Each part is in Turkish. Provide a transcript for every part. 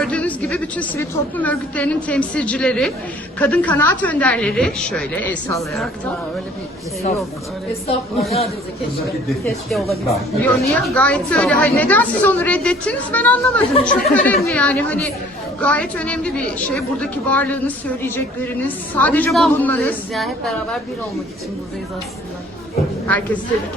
Gördüğünüz gibi bütün sivil toplum örgütlerinin temsilcileri, kadın kanaat önderleri şöyle el sallayarak da. Aa, öyle bir şey yok. Öyle... Estağfurullah ne hadinize keşke. Keşke olabilse. Yo niye? Gayet öyle. Hani neden siz onu reddettiniz ben anlamadım. Çok önemli yani hani gayet önemli bir şey. Buradaki varlığınız, söyleyecekleriniz, sadece O yüzden bulunmanız. Yani hep beraber bir olmak için buradayız aslında. Herkesi tebrik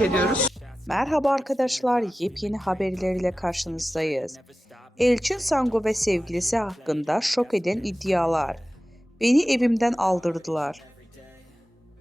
ediyoruz. Merhaba arkadaşlar, yepyeni haberlerle karşınızdayız. Elçin Sango ve sevgilisi hakkında şok eden iddialar. Beni evimden aldırdılar.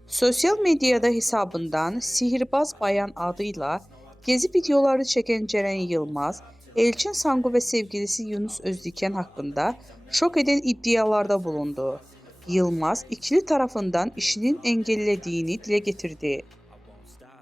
Sosyal medyada hesabından Sihirbaz Bayan adıyla gezi videoları çeken Ceren Yılmaz, Elçin Sango ve sevgilisi Yunus Özdiken hakkında şok eden iddialarda bulundu. Yılmaz, ikili tarafından işinin engellediğini dile getirdi.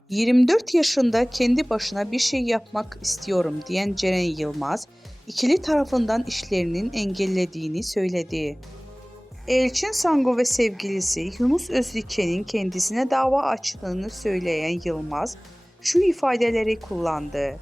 24 yaşında kendi başına bir şey yapmak istiyorum diyen Ceren Yılmaz, ikili tarafından işlerinin engellediğini söyledi. Elçin Sango ve sevgilisi Yunus Özdiken'in kendisine dava açtığını söyleyen Yılmaz şu ifadeleri kullandı.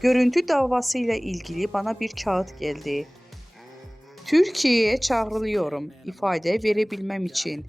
Görüntü davasıyla ilgili bana bir kağıt geldi. Türkiye'ye çağrılıyorum ifade verebilmem için.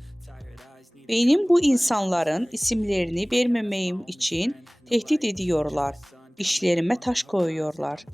Benim bu insanların isimlerini vermemeyim için tehdit ediyorlar. İşlerime taş koyuyorlar.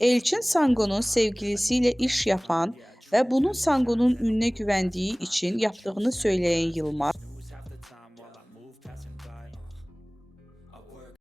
Elçin Sango'nun sevgilisiyle iş yapan ve bunun Sango'nun ününe güvendiği için yaptığını söyleyen Yılmaz,